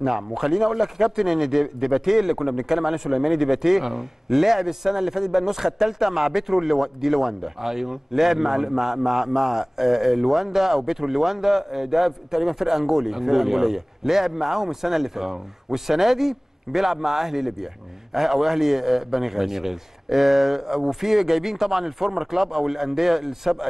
نعم وخليني أقول لك يا كابتن إن دي- ديباتيه اللي كنا بنتكلم عليه سليماني ديباتيه آه. لعب السنة اللي فاتت بقى النسخة الثالثه مع بيترو اللو- دي لواندا أيوه لعب مع. مع مع, مع آه، لواندا أو بيترو لواندا آه، ده تقريبا فرقة انجولي فرقة أنجولي، آه. انجوليه لعب معاهم السنة اللي فاتت. والسنة دي بيلعب مع أهلي ليبيا. آه، أو أهلي آه، بني غازي. بني غازي. آه، وفي جايبين طبعا ال former club أو الأندية السابقة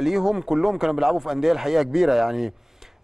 ليهم. كلهم كانوا بيلعبوا في أندية الحقيقة كبيرة يعني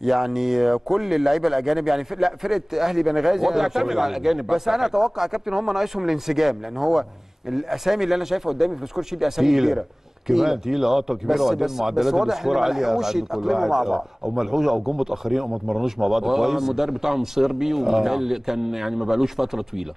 يعني كل اللعيبة الأجانب يعني. لا فرقة أهلي بني غازي هو بيعتمد على الأجانب بس أنا. أتوقع يا كابتن هم ناقصهم الانسجام لأن هو الأسامي اللي أنا شايفها قدامي في ال score sheet دي أسامي. كبيرة. كمان تقيله آه كبيرة وبعدين معدلات ال score عالية لحقوش عند كل مع آه. بعض. أو ملحوش أو جم متاخرين أو ما اتمرنوش مع بعض هو كويس المدرب بتاعهم صربي وكان كان يعني ما بقالوش فترة طويلة.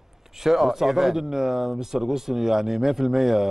آه بس أعتقد. إن مستر جوستن يعني 100%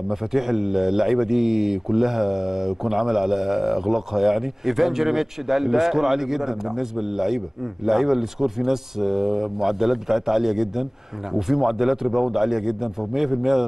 مفاتيح اللعيبة دي كلها يكون عمل على إغلاقها يعني إيفان جيريميتش ده ال score عالي جدا بتاعه. بالنسبة للعيبة. اللعيبة اللي score في ناس آه، معدلات بتاعتها عالية جدا نعم. وفي معدلات rebound عالية جدا ف 100%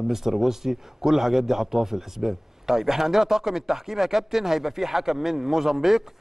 مستر جوستي كل الحاجات دي حطها في الحسبان طيب إحنا عندنا طاقم التحكيم يا كابتن هيبقى فيه حكم من موزمبيق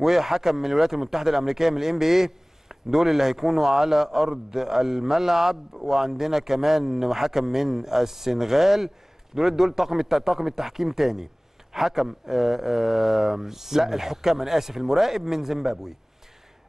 وحكم من الولايات المتحدة الأمريكية من ال NBA دول اللي هيكونوا على أرض الملعب. وعندنا كمان حكم من السنغال دول دول طاقم طاقم التحكيم تاني. حكم آآ آآ لا الحكام أنا آسف المراقب من زيمبابوي.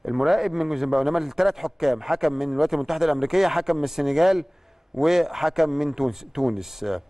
المراقب من زيمبابوي إنما الثلاث حكام حكم من الولايات المتحدة الأمريكية حكم من السنغال وحكم من تونس تونس. آه،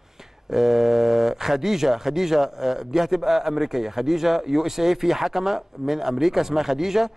خديجة خديجة آه، دي هتبقى أمريكية. خديجة USA في حكمة من أمريكا اسمها خديجة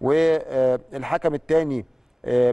والحكم الثاني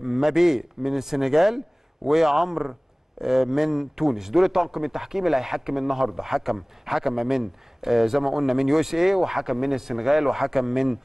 مابي من السنغال وعمرو آه، من تونس. دول طاقم التحكيم اللي هيحكم النهارده. حكم حكم من آه، زي ما قلنا من USA وحكم من السنغال وحكم من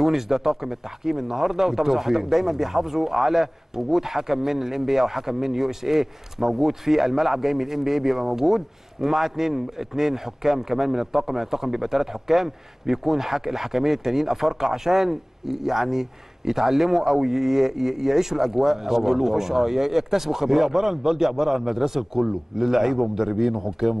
تونس ده طاقم التحكيم النهارده وطبعا دايما بيحافظوا على وجود حكم من ال NBA أو حكم من USA موجود في الملعب جاي من الام بي اي بيبقى موجود. ومع اثنين اثنين حكام كمان من الطاقم يعني الطاقم بيبقى ثلاث حكام بيكون حك الحكمين التانيين أفارقة عشان يعني يتعلموا أو يعيشوا الأجواء أو يخشوا طبعاً. آه يكتسبوا هي خبرات عبارة عن البلدي عبارة عن مدرسه كله للعيبة ومدربين وحكام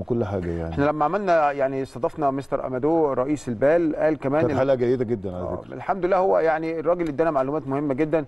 وكل حاجة يعني. إحنا لما عملنا يعني استضفنا مستر أمادو رئيس البال قال كمان كانت حلقه جيدة جدا على آه، فكرة. الحمد لله هو يعني الراجل ادانا معلومات مهمة جدا.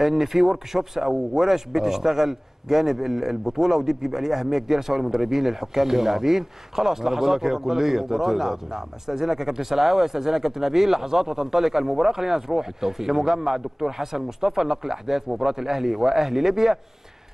إن في ورك شوبس أو ورش بتشتغل جانب ال- البطولة ودي بيبقى ليها أهمية كبيرة سواء للمدربين للحكام. للاعبين. خلاص لحظات وتنطلق المباراة. نعم. نعم. استأذنك يا كابتن سلعاوي استأذنك يا كابتن نبيل. لحظات وتنطلق المباراة. خلينا نروح بالتوفيق. لمجمع الدكتور حسن مصطفى لنقل أحداث مباراة الأهلي وأهلي ليبيا.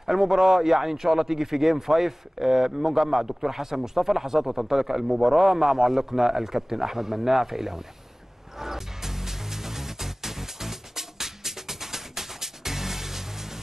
المباراة يعني إن شاء الله تيجي في جيم 5 آه، مجمع الدكتور حسن مصطفى. لحظات وتنطلق المباراة مع معلقنا الكابتن أحمد مناع فإلى هناك.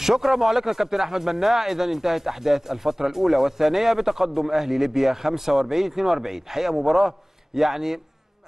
شكرا معلقنا الكابتن أحمد مناع. إذا انتهت أحداث الفترة الأولى والثانية بتقدم أهلي ليبيا 45 42 الحقيقة مباراة يعني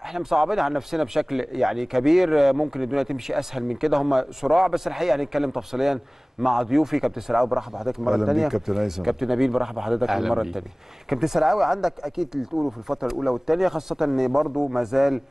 إحنا مصعبينها على نفسنا بشكل يعني كبير. ممكن الدنيا تمشي أسهل من كده. هم صراع بس الحقيقة هنتكلم تفصيليا مع ضيوفي. كابتن سرعاوي برحب بحضرتك المره الثانية كابتن هيثم كابتن نبيل برحب بحضرتك المره. الثانية كابتن سرعاوي عندك أكيد اللي تقوله في الفترة الأولى والثانية خاصة إن برضو ما زال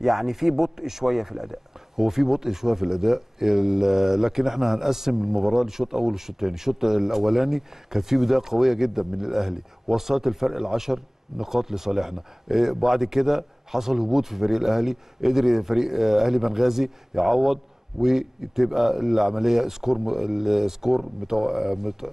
يعني في بطء شوية في الأداء. هو في بطء شوية في الأداء. ال- لكن إحنا هنقسم المباراة لشوط أول وشوط ثاني الشوط الأولاني كانت في بداية قوية جدا من الأهلي. وصلت الفرق العشر نقاط لصالحنا. إيه، بعد كده حصل هبوط في فريق الأهلي. قدر فريق آه، أهلي بنغازي يعوض وتبقى العملية score م- ال score متو... آه، مت...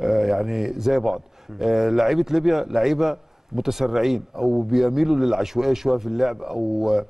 آه، يعني زي بعض. لعيبة ليبيا لعيبة متسرعين أو بيميلوا للعشوائية شوية في اللعب أو آه،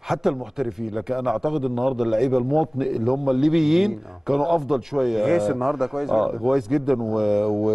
حتى المحترفين. لكن أنا اعتقد النهارده اللعيبة المواطن اللي هم الليبيين آه. كانوا افضل شوية. غيث النهارده كويس آه جدا. كويس جدا. و, و...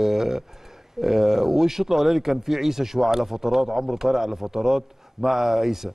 آه والشوط الأولاني كان فيه عيسى شوية على فترات عمرو طارق على فترات مع عيسى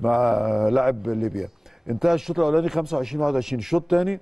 مع لاعب ليبيا. انتهى الشوط الأولاني 25 21 الشوط الثاني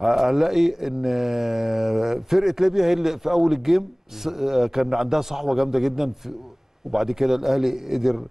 هنلاقي إن آه، فرقة ليبيا هي اللي في أول الجيم آه، كان عندها صحوة جامدة جدا في وبعد كده الأهلي قدر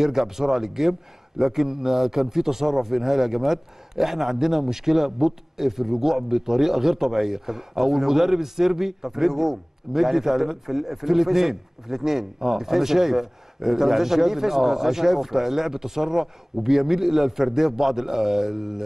يرجع بسرعة للجيم. لكن آه، كان في تسرع في انهاء الهجمات. إحنا عندنا مشكلة بطء في الرجوع بطريقة غير طبيعية. طب- طب أو؟ المدرب السربي طب في الهجوم. مدي يعني في, تعليمات في, في, في الاثنين. في الاثنين. آه أنا شايف. يعني transition شايف أنا transition شايف. لعب تسرع وبيميل إلى الفردية في بعض ال ال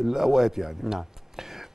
الأوقات يعني. نعم.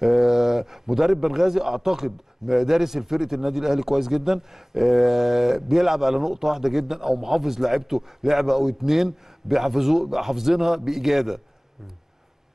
آه، مدرب بنغازي أعتقد دارس الفرقة النادي الأهلي كويس جدا آه، بيلعب على نقطة واحدة جدا أو محافظ لعيبته لعبة أو اتنين بيحافظوه حافظينها بإجادة.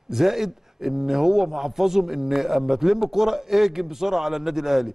زائد إن هو محفظهم إن أما تلم الكره اهجم بسرعة على النادي الأهلي.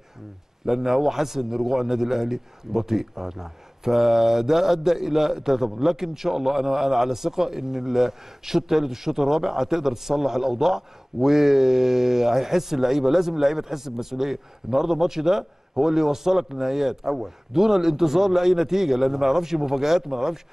لأن هو حاسس إن رجوع النادي الأهلي بطيء. آه نعم. فده أدى إلى ثلاثة بونت لكن إن شاء الله أنا أنا على ثقة إن الشوط الثالث والشوط الرابع هتقدر تصلح الأوضاع وهيحس اللعيبة. لازم اللعيبة تحس بمسؤولية. النهارده الماتش ده هو اللي يوصلك للنهائيات. أول. دون الانتظار لأي نتيجة لأن ما يعرفش مفاجآت ما يعرفش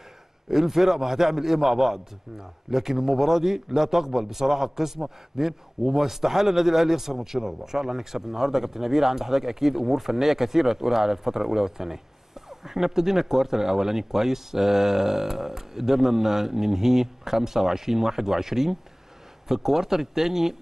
إيه الفرق ما هتعمل إيه مع بعض. نعم. لكن المباراة دي لا تقبل بصراحة القسمه اثنين وما استحاله النادي الأهلي يخسر ماتشين أربعة. إن شاء الله نكسب النهارده. يا كابتن نبيل عند حضرتك أكيد أمور فنية كثيرة تقولها على الفترة الأولى والثانية. إحنا ابتدينا الكوارتر الأولاني كويس آه، قدرنا ن- ننهيه 25 21 في ال quarter الثاني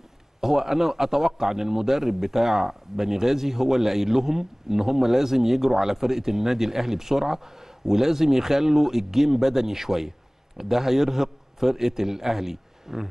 هو أنا أتوقع إن المدرب بتاع بني غازي هو اللي قايل لهم إن هم لازم يجروا على فرقة النادي الأهلي بسرعة ولازم يخلوا ال game بدني شوية. ده هيرهق فرقة الأهلي.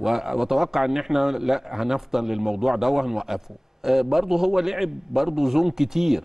وأتوقع إن إحنا لأ هنفضل للموضوع ده وهنوقفه. آه، برضه هو لعب برضه zone كتير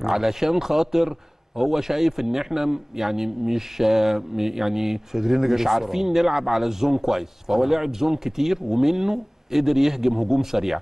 علشان خاطر هو شايف إن إحنا يعني مش آه، يعني مش. عارفين نلعب على ال zone كويس. فهو لعب zone كتير ومنه قدر يهجم هجوم سريع.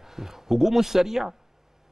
هجومه السريع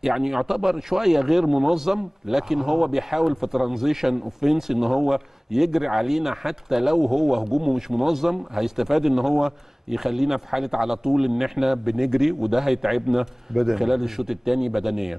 يعني يعتبر شوية غير منظم لكن هو بيحاول في transition offense إن هو يجري علينا حتى لو هو هجومه مش منظم هيستفاد إن هو يخلينا في حالة على طول إن إحنا بنجري وده هيتعبنا بدني. خلال الشوط الثاني بدنيا.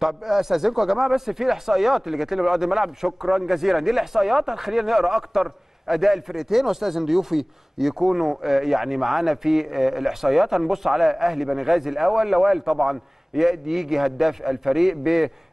طب أستأذنكم يا جماعة بس في الإحصائيات اللي جات لي من أرض الملعب شكرا جزيلا. دي الإحصائيات خلينا نقرأ أكتر أداء الفرقتين وأستاذن ضيوفي يكونوا آه، يعني معانا في آه، الإحصائيات. هنبص على أهلي بني غازي الأول. لوال طبعا يجي هداف الفريق ب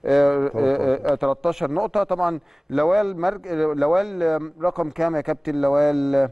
آه، آه، 13 نقطة. طبعا لوال مرج... لوال رقم كام يا كابتن؟ لوال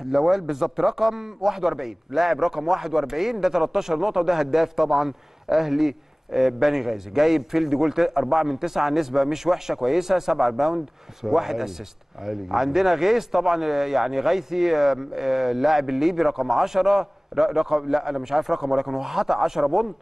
لوال بالظبط رقم 41 لاعب رقم 41 ده 13 نقطة وده هداف طبعا أهلي بني غازي. جايب field goal 4 من 9 نسبة مش وحشة كويسة 7 rebound واحد عالي. assist. عالي جدا. عندنا غيث طبعا آه، يعني غيثي آم، آه، اللاعب الليبي رقم 10 ر- رقم لا أنا مش عارف رقم ولكن هو حاطط 10 point.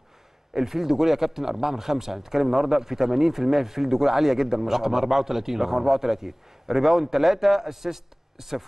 ال field goal يا كابتن 4 من 5 يعني بتتكلم النهارده في 80% في ال field goal عالية جدا ما شاء رقم الله. 34 رقم آه. 34 rebound 3 assist 0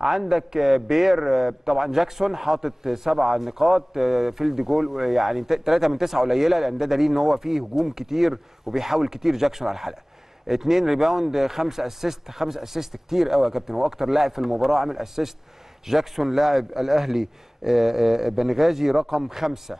عندك آه، بير آه، طبعا جاكسون حاطط سبع نقاط آه، field goal آه، يعني 3 من 9 قليلة لأن ده دليل إن هو فيه هجوم كتير وبيحاول كتير جاكسون على الحلقة. اثنين rebound آه، خمسه assist خمسه assist كتير قوي يا كابتن. هو أكتر لاعب في المباراة عامل assist جاكسون لاعب الأهلي آه، آه، بنغازي رقم خمسة.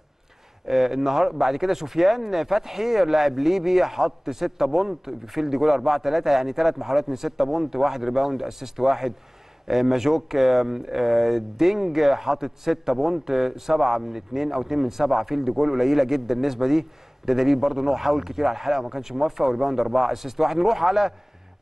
آه، النهار بعد كده سفيان فتحي لاعب ليبي حط 6 point field goal 4 3 يعني ثلاث محاولات من 6 point واحد rebound assist واحد. آه، ماجوك آم، آه، دينج حاطط 6 point 7 من 2 أو 2 من 7 field goal قليلة جدا النسبة دي. ده دليل برضو إن هو حاول كتير على الحلقة وما كانش موفق و rebound 4 assist واحد. نروح على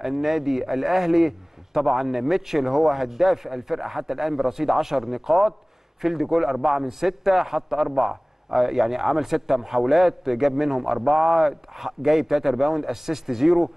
النادي الأهلي. طبعا ميتشل هو هداف الفرقة حتى الآن برصيد 10 نقاط. field goal 4 من 6 حط أربع آه، يعني عمل ستة محاولات جاب منهم أربعة ح- جايب 3 rebound assist zero. آه،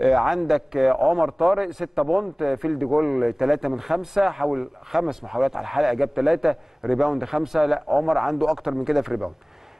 عندك آه، عمر طارق 6 point آه، field goal 3 من 5 حاول خمس محاولات على الحلقة جاب 3 rebound 5 لا عمر عنده أكتر من كده في rebound.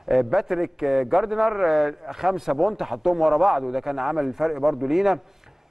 آه، باتريك آه، جاردنر 5 point حطهم ورا بعض وده كان عمل الفرق برضو لينا.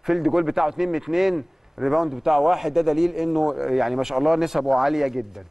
field goal بتاعه 2 من 2 rebound بتاعه واحد ده دليل إنه آه، يعني ما شاء الله نسبه عالية جدا.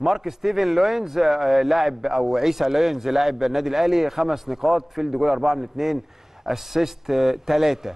مارك ستيفن لوينز آه، لاعب أو عيسى لوينز لاعب النادي الأهلي خمس نقاط field goal أربعة من اثنين assist ثلاثة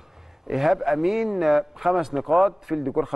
إيهاب أمين آه، خمس نقاط field goal 50%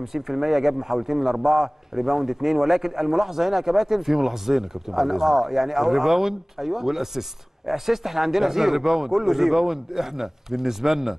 جاب محاولتين من أربعة rebound اثنين ولكن الملاحظة هنا يا كابتن في ملاحظتين يا كابتن إذنك. آه يعني أهو- ال rebound أيوة. وال assist assist إحنا عندنا إحنا zero ال rebound كله zero ال rebound إحنا بالنسبة لنا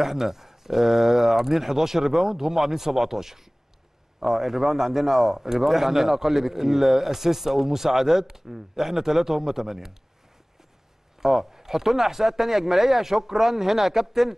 إحنا آه عاملين 11 rebound هم عاملين 17 آه ال rebound عندنا آه ال rebound عندنا أقل بكتير. ال assist أو المساعدات إحنا ثلاثة هم ثمانيه آه حطوا لنا احصائيات تانية اجمالية. شكرا. هنا يا كابتن.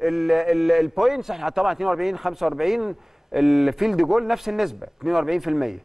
ال points إحنا طبعا 42 45 ال field goal نفس النسبة 42%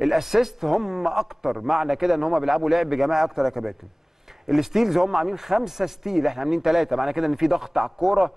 ال assist هم أكتر معنى كده إن هم بيلعبوا لعب جماعي أكتر يا كباتن ال steals هم عاملين خمسة steal إحنا عاملين ثلاثة معنى كده إن في ضغط على الكورة.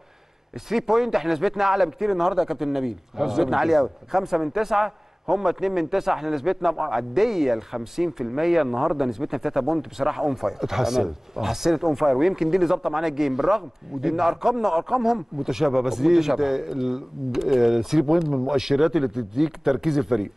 ال three point إحنا نسبتنا أعلى بكتير النهارده يا كابتن نبيل نسبتنا عالية قوي خمسة من تسعة. هم اتنين من تسعة إحنا نسبتنا معديه ال 50% النهارده نسبتنا في 3 point بصراحة on fire اتحسنت. آه. اتحسنت on fire ويمكن دي اللي ظابطه معانا ال game بالرغم إن ارقامنا وارقامهم متشابهة بس دي متشابهة. ال three point من المؤشرات اللي بتديك تركيز الفريق.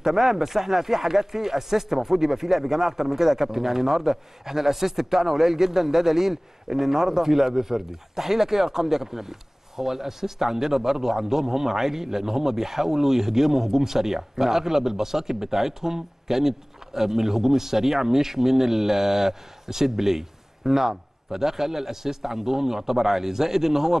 تمام بس إحنا في حاجات في assist المفروض يبقى في لعب جماعي أكتر من كده يا كابتن. يعني النهارده إحنا ال assist بتاعنا قليل جدا. ده دليل إن النهارده في لعب فردي. تحليلك إيه الارقام دي يا كابتن نبيل هو ال assist عندنا برضو عندهم هم عالي لأن هم بيحاولوا يهجموا هجوم سريع. نعم. فأغلب البساكت بتاعتهم كانت آه، من الهجوم السريع مش من ال set play نعم. فده خلى ال assist عندهم يعتبر عالي. زائد إن هو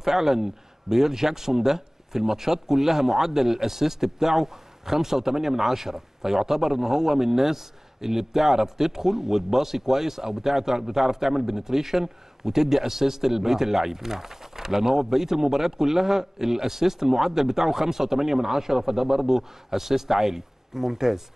فعلا بير جاكسون ده في الماتشات كلها معدل ال assist بتاعه 5.8 من عشرة. فيعتبر إن هو من الناس اللي بتعرف تدخل وتباصي كويس أو بتعرف تعمل penetration وتدي assist لبقية نعم. اللعيبة. نعم. لأن هو في بقية المباريات كلها ال assist المعدل بتاعه 5.8 من عشرة فده برضه assist عالي. ممتاز.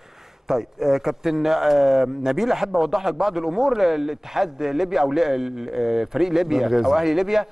طيب آه كابتن آه نبيل أحب أوضح لك بعض الأمور الاتحاد ليبيا أو آه، فريق ليبيا. أو أهلي ليبيا.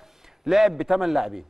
لعب بثمان لاعبين.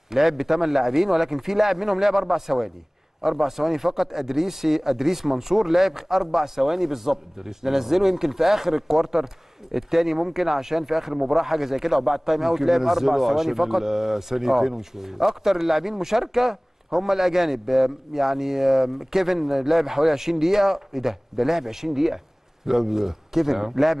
لعب بثمان لاعبين ولكن في لاعب منهم لعب أربع ثواني. أربع ثواني فقط. ادريسي أدريس منصور لعب أربع ثواني بالظبط. إدريس ده نزله يمكن في آخر ال quarter الثاني ممكن عشان في آخر المباراه حاجة زي كده. أو بعد time out لعب أربع ننزله ثواني فقط. ثانيتين آه. وشوية. أكتر اللاعبين مشاركة هم الأجانب. يعني كيفن لعب حوالي 20 دقيقة. إيه ده؟ ده لعب 20 دقيقة. لعب كيفن. لعب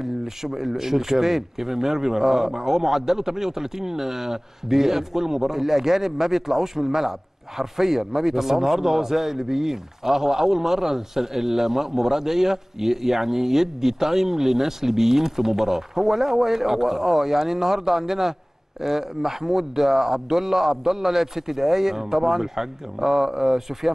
الشوط الشوط الشوطين. كيفن ميرفي آه. هو معدله 38 آه، دقيقة. دقيقة في كل مباراة. الأجانب ما بيطلعوش من الملعب. حرفيا ما بيطلعوش بس النهارده هو. زي الليبيين. آه هو أول مرة المباراة دي ي- يعني يدي time لناس ليبيين في مباراة. هو لا هو. آه يعني النهارده عندنا آه، محمود آه، عبد الله عبد الله لعب ست دقائق آه، طبعا بالحاج آه آه، سفيان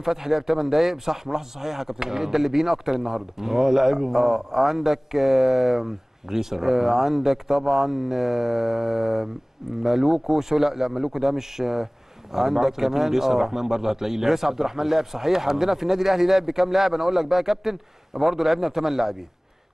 فتحي لعب 8 دقائق صح ملاحظة صحيحة يا كابتن آه. ادى الليبيين أكتر النهارده. آه لعيب آه عندك آه غيث آه، الرحمن. عندك طبعا آه، ملوكو سو لا لا ملوكو ده مش آه، عندك 34 كمان آه. الرحمن برضه هتلاقيه لعب. ريس عبد الرحمن لعب صحيح. عندنا في النادي الأهلي لعب بكام لاعب؟ أنا أقول لك بقى يا كابتن برضه لعبنا بثمان لاعبين.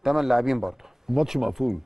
ثمان لاعبين برضه. الماتش مقفول.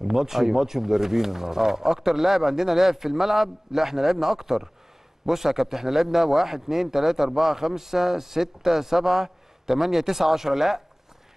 الماتش أيوه. أيوه. ماتش مدربين النهارده. آه أكتر لاعب عندنا لعب في الملعب لا إحنا لعبنا أكتر. بص يا كابتن إحنا لعبنا 1 2 3 4 5 6 7 8 9 10 لا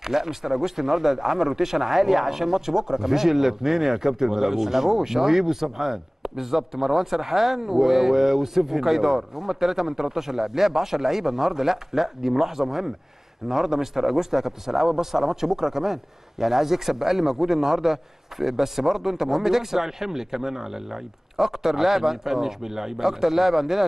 لا مستر اجوستي النهارده عمل rotation عالي عشان ماتش بكرة مفيش كمان. إلا اثنين يا كابتن لعبوش لعبوش، آه. مهيب وسمحان. بالظبط مروان سرحان و... و... و... والسيف هنداوي. وكايدار هم الثلاثه من 13 لاعب. لعب 10 لعيبة النهارده. لا لا دي ملاحظة مهمة. النهارده مستر اجوستا يا كابتن سلعاوي بص على ماتش بكرة كمان. يعني عايز يكسب بأقل مجهود النهارده. بس برضه أنت مهم بيوزع تكسب. الحمل كمان على اللعيبة. أكتر لاعب يفنش آه. باللعيبة أكتر. لاعب عندنا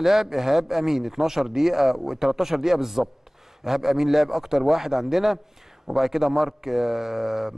لاعب إيهاب أمين. 12 دقيقة و13 دقيقة بالظبط. إيهاب أمين لاعب أكتر واحد عندنا. وبعد كده مارك آه،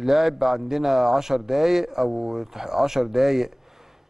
لاعب عندنا 10 دقايق أو 10 دقايق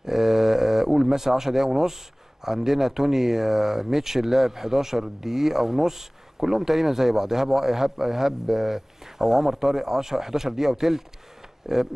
آه، آه، قول مثلا 10 دقايق ونص. عندنا توني آه، ميتشل لعب 11 دقيقة ونص كلهم تقريبا زي بعض. إيهاب إيهاب إيهاب آه، أو عمر طارق 10 11 دقيقة وثلث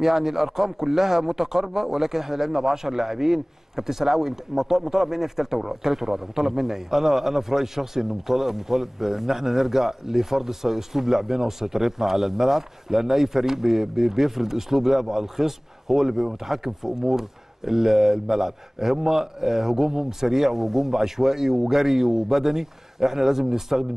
يعني الأرقام كلها متقاربة ولكن إحنا لعبنا ب 10 لاعبين. كابتن سلعاوي انت مط- مطالب منا في الثالثه والرابع الثالث والرابع مطالب منا إيه؟ أنا أنا في رأيي الشخصي إنه مطالب مطالب إن إحنا نرجع لفرض أسلوب لعبنا وسيطرتنا على الملعب لأن أي فريق بي بي بيفرض أسلوب لعبه على الخصم هو اللي بيبقى متحكم في أمور ال- الملعب هم آه، هجومهم سريع وهجوم عشوائي وجري وبدني إحنا لازم نستخدم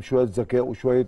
شوية ذكاء وشوية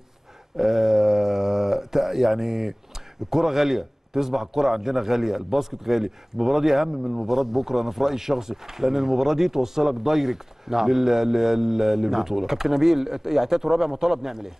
آه يعني الكره غالية تصبح الكرة عندنا غالية ال basket غالي المباراة دي أهم من مباراه بكرة أنا في رأيي الشخصي لأن المباراة دي توصلك direct نعم. لل... لل... نعم. للبطولة كابتن نبيل يعني الثالث والرابع مطالب نعمل إيه؟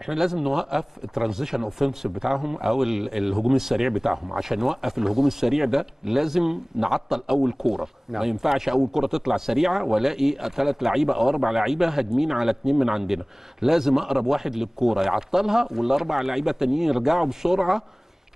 إحنا لازم نوقف ال transition offensive بتاعهم أو ال- الهجوم السريع بتاعهم عشان نوقف الهجوم السريع ده لازم نعطل أول كورة نعم. ما ينفعش أول كورة تطلع سريعة وألاقي ثلاث لعيبة أو أربع لعيبة هاجمين على اثنين من عندنا لازم أقرب واحد للكورة يعطلها والأربع لعيبة التانيين يرجعوا بسرعة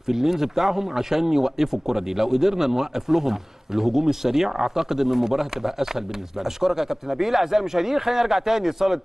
في ال lanes بتاعهم عشان يوقفوا الكرة دي. لو قدرنا نوقف لهم الهجوم السريع أعتقد إن المباراة هتبقى أسهل بالنسبة لنا. أشكرك يا كابتن نبيل أعزائي المشاهدين خلينا نرجع تاني لصالة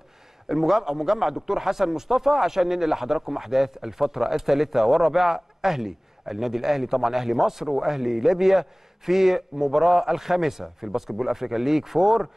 المجمع أو مجمع الدكتور حسن مصطفى عشان ننقل لحضراتكم أحداث الفترة الثالثة والرابعة. أهلي النادي الأهلي طبعا أهلي مصر وأهلي ليبيا في مباراة الخامسة في ال Basketball African League 4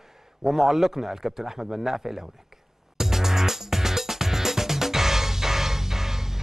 ومعلقنا الكابتن أحمد مناع في إلى هناك.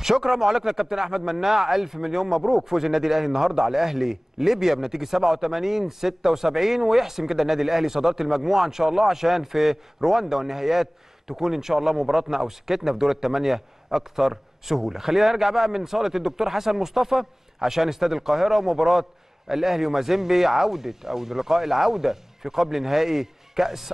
شكرا. معلقنا الكابتن أحمد مناع. ألف مليون مبروك. فوز النادي الأهلي النهارده على أهلي ليبيا بنتيجة 87 76 ويحسم كده النادي الأهلي صدارة المجموعة إن شاء الله عشان في رواندا والنهائيات تكون إن شاء الله مباراتنا أو سكتنا في دور الثمانيه أكثر سهولة. خلينا نرجع بقى من صالة الدكتور حسن مصطفى عشان استاد القاهرة ومباراة الأهلي ومازيمبي. عودة أو لقاء العودة في قبل نهائي كأس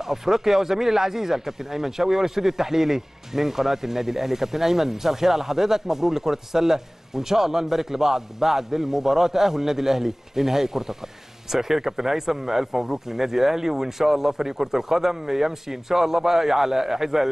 أفريقيا وزميلي العزيز الكابتن أيمن شوقي والإستوديو التحليلي من قناة النادي الأهلي. كابتن أيمن مساء الخير على حضرتك. مبروك لكرة السلة وإن شاء الله نبارك لبعض بعد المباراة. تأهل النادي الأهلي لنهائي كرة القدم. مساء الخير كابتن هيثم. ألف مبروك للنادي الأهلي وإن شاء الله فريق كرة القدم يمشي إن شاء الله بقى على حذاء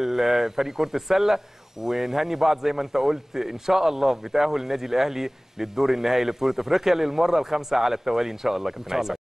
فريق كرة السلة. ونهني بعض زي ما أنت قلت إن شاء الله بتأهل النادي الأهلي للدور النهائي لبطولة أفريقيا للمرة الخامسة على التوالي إن شاء الله كابتن. هيثم.